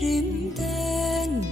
yerinden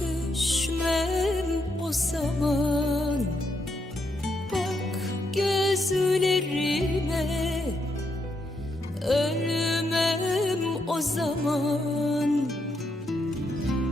düşmem o zaman. Bak gözlerime ölmem o zaman.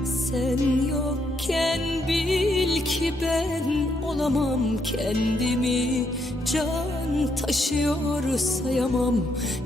Sen yokken bil ki ben olamam kendimi. Can taşıyor sayamam.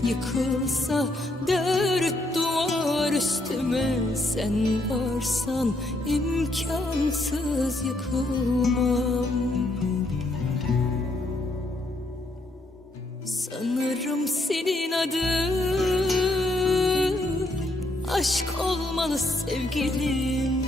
Yıkılsa dört duvar üstüme. Sen varsan imkansız yıkılmam. Sanırım senin adın Aşk olmalı sevgilim.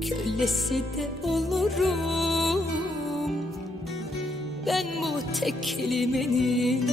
Kölesi de olurum Ben bu tek kelimenin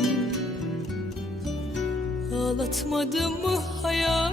Ağlatmadı mı hayat?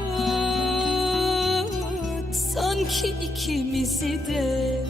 Sanki ikimizi de.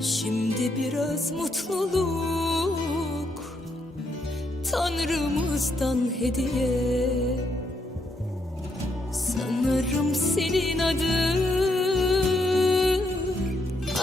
Şimdi biraz mutluluk Tanrımızdan hediye. Sanırım senin adın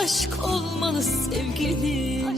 Aşk olmalı sevgilim.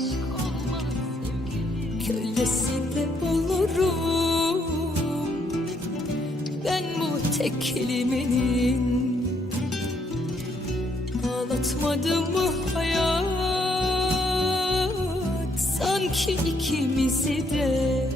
Kölesi de olurum Ben bu tek kelimenin Ağlatmadı mı hayat. Sanki ikimizi de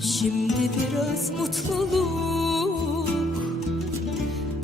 Şimdi biraz mutluluk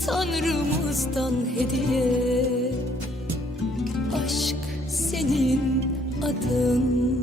Tanrımızdan hediye senin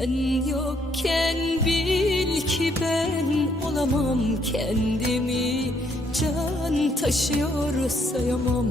Sen yokken bil ki ben olamam kendimi. Can taşıyor sayamam.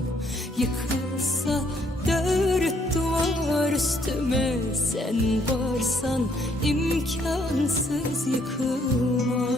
Yıkılsa dört duvar üstüme. Sen varsan imkansız yıkılmam.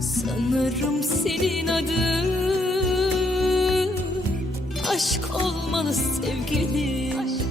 Sanırım senin adın Aşk olmalı sevgilim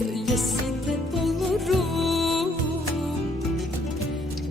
Kölesi de olurum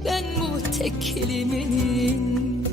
Ben bu tek kelimenin.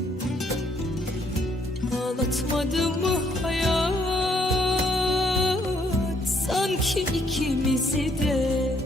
Ağlatmadı mı hayat? Sanki ikimizi de.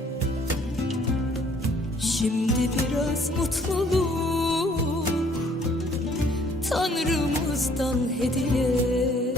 Şimdi biraz mutluluk Tanrımızdan hediye.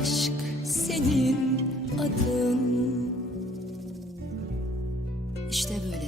Aşk senin adın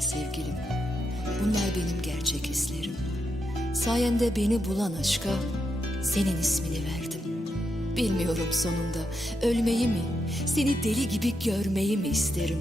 sevgilim. Bunlar benim gerçek hislerim. Sayende beni bulan aşka senin ismini verdim. Bilmiyorum sonunda ölmeyi mi, seni deli gibi görmeyi mi isterim.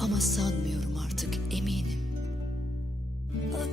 Ama sanmıyorum artık eminim.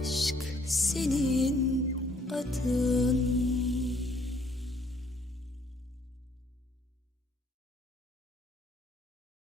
Aşk senin adın